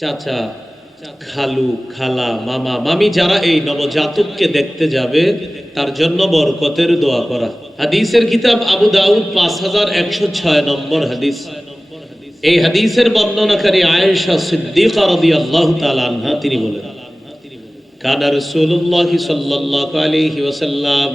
চাচা, খালু, খালা, মামা, মামি যারা এই নবজাতককে দেখতে যাবে, তার জন্য বরকতের দোয়া করা। হাদিসের কিতাব আবু দাউদ পাঁচ হাজার একশো ছয় নম্বর হাদিস। এই হাদিসের বর্ণনাকারী আয়েশা সিদ্দিকা রাদিয়াল্লাহু তাআলা আনহা তিনি বলেন, কানা রাসূলুল্লাহ সাল্লাল্লাহু আলাইহি ওয়াসাল্লাম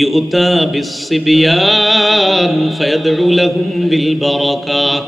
ইউতা বিসসিবিয়ান ফায়াদউ লাহুম বিল বারাকাহ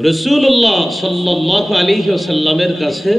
রসুল্লাহ সাল্লাহ আলী সাল্লামের কাছে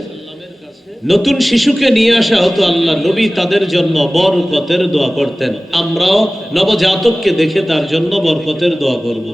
নতুন শিশুকে নিয়ে আসা হতো আল্লাহ নবী তাদের জন্য বরকতের দোয়া করতেন আমরাও নবজাতককে দেখে তার জন্য বরকতের দোয়া করব।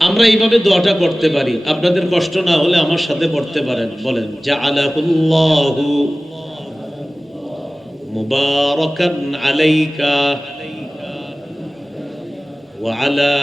আমরা এইভাবে দোয়াটা করতে পারি আপনাদের কষ্ট না হলে আমার সাথে পড়তে পারেন বলেন যা আলাহুল্লাহু মুবারাকান আলাইকা وعلى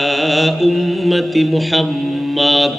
أمة محمد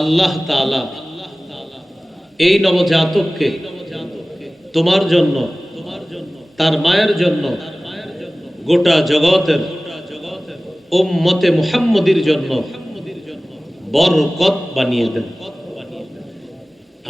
আল্লাহ এই নবজাতককে তোমার জন্য, তার মায়ের জন্য গোটা জগতের উম্মতে মুহাম্মদির জন্য বরকত বানিয়ে দেন।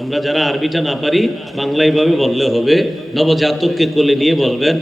আমরা যারা আরবিটা না পারি, বাংলায় ভাবে বললে হবে, নবজাতককে কোলে নিয়ে বলবেন,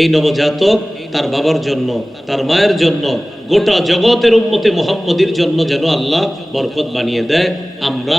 এই নবজাতক তার বাবার জন্য, তার মায়ের জন্য, গোটা জগতের উন্মতে মোহাম্মদীর জন্য যেন আল্লাহ বরকত বানিয়ে দেয়। আমরা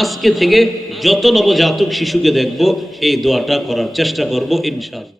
আজকে থেকে যত নবজাতক শিশুকে দেখব, এই দোয়াটা করার চেষ্টা করব ইনশাআল্লাহ।